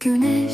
Güneş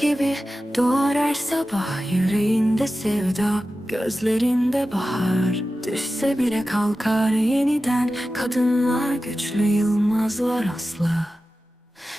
gibi doğar her sabah Yüreğinde sevda, gözlerinde bahar. Düşse bile kalkar yeniden Kadınlar güçlü yılmazlar asla.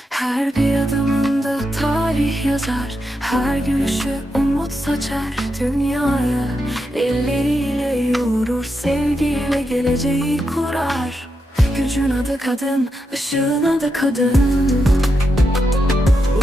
Her bir adımında tarih yazar Her gülüşü umut saçar. Dünyaya elleriyle yoğurur Sevgiyle geleceği kurar. Gücün adı kadın, ışığın adı kadın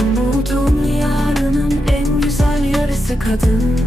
Umudun yarının en güzel yarısı kadın.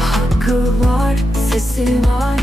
Hakkı var, sesi var.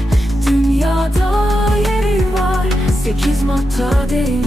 Dünyada yeri var. Sekiz matta değil.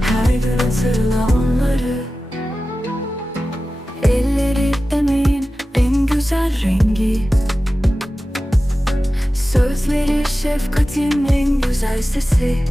Her gün hatırla onları. Elleri emeğin en güzel rengi. Sözleri şefkatin en güzel sesi.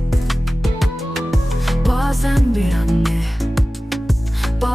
Bazen bir anne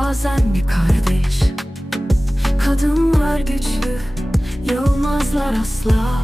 Bazen bir kardeş. Kadınlar güçlü Yılmazlar asla.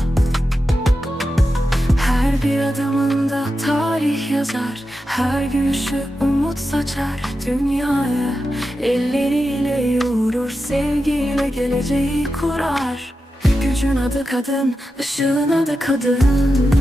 Her bir adımında tarih yazar Her gülüşü umut saçar. Dünyaya elleriyle yoğurur Sevgiyle geleceği kurar. Gücün adı kadın, ışığın adı kadın.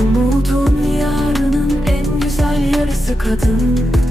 Umudun yarının en güzel yarısı kadın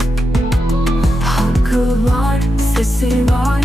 sesi var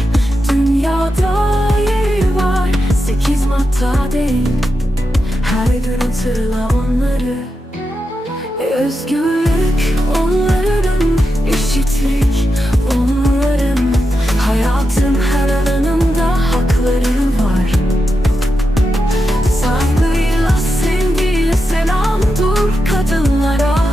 Dünyada yeri var. Sekiz matta değil Her gün hatırla onları. Özgürlük onların Eşitlik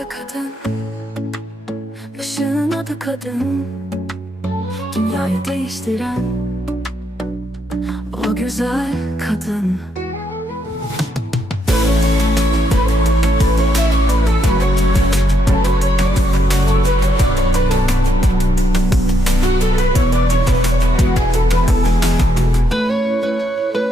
adı kadın Işığın adı kadın. Dünyayı değiştiren O güzel kadın